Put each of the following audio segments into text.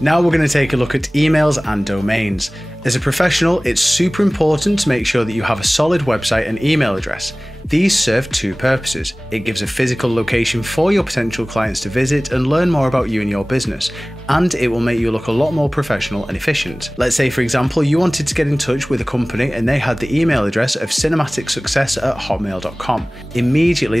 Now we're going to take a look at emails and domains. As a professional, it's super important to make sure that you have a solid website and email address. These serve two purposes. It gives a physical location for your potential clients to visit and learn more about you and your business, and it will make you look a lot more professional and efficient. Let's say, for example, you wanted to get in touch with a company and they had the email address of cinematicsuccess at hotmail.com. Immediately,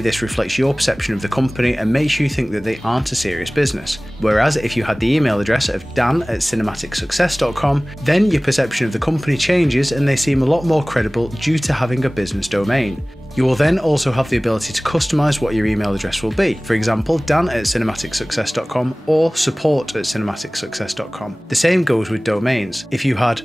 this reflects your perception of the company and makes you think that they aren't a serious business. Whereas if you had the email address of dan at cinematicsuccess.com, then your perception of the company changes and they seem a lot more credible due to having a business domain. You will then also have the ability to customize what your email address will be. For example, dan at cinematicsuccess.com or support at cinematicsuccess.com. The same goes with domains. If you had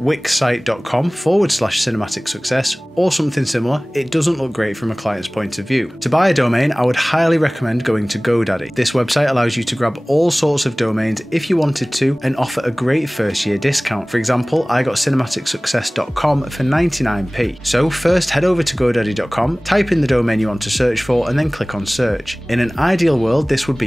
wixsite.com forward slash cinematic success or something similar, it doesn't look great from a client's point of view. To buy a domain, I would highly recommend going to GoDaddy. This website allows you to grab all sorts of domains if you wanted to and offer a great first year discount. For example, I got cinematicsuccess.com for 99p. So first head over to godaddy.com type in the domain you want to search for, and then click on search. In an ideal world, this would be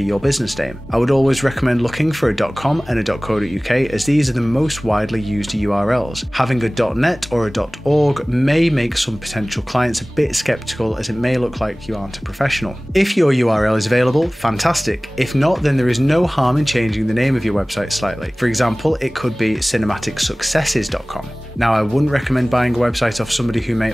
your business name. I would always recommend looking for a .com and a .co.uk as these are the most widely used URLs. Having a .net or a .org may make some potential clients a bit skeptical as it may look like you aren't a professional. If your URL is available, fantastic. If not, then there is no harm in changing the name of your website slightly. For example, it could be cinematicsuccesses.com. Now, I wouldn't recommend buying a website off somebody who may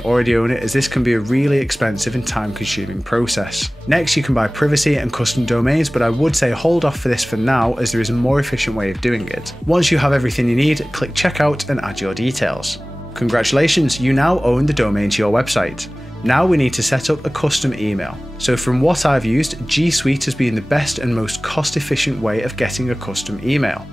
already own it as this can be a really expensive and time consuming process. Next, you can buy privacy and custom domains, but I would say hold off for this for now as there is a more efficient way of doing it. Once you have everything you need, click checkout and add your details. Congratulations, you now own the domain to your website. Now we need to set up a custom email. So from what I've used, G Suite has been the best and most cost efficient way of getting a custom email.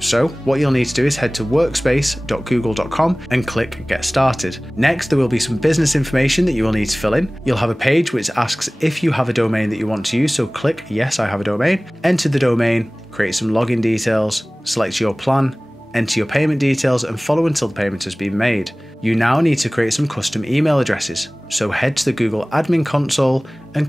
So what you'll need to do is head to workspace.google.com and click get started. Next there will be some business information that you will need to fill in. You'll have a page which asks if you have a domain that you want to use, so click yes I have a domain, enter the domain, create some login details, select your plan, enter your payment details and follow until the payment has been made. You now need to create some custom email addresses, so head to the Google Admin Console and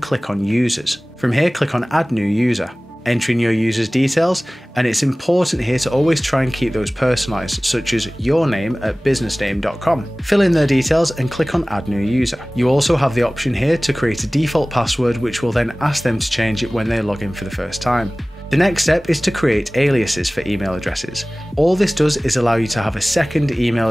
click on Users. From here click on Add New User. Entering your user's details, and it's important here to always try and keep those personalized, such as your name at businessname.com. Fill in their details and click on Add New User. You also have the option here to create a default password, which will then ask them to change it when they log in for the first time. The next step is to create aliases for email addresses. All this does is allow you to have a second email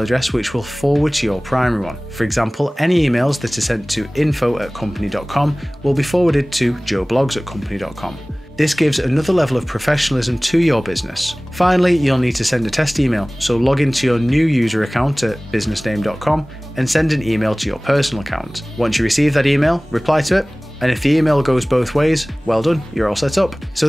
address which will forward to your primary one. For example, any emails that are sent to info at company.com will be forwarded to joeblogs at company.com. This gives another level of professionalism to your business. Finally, you'll need to send a test email, so log into your new user account at businessname.com and send an email to your personal account. Once you receive that email, reply to it and if the email goes both ways, well done, you're all set up. So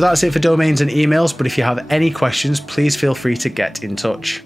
that's it for domains and emails, but if you have any questions, please feel free to get in touch.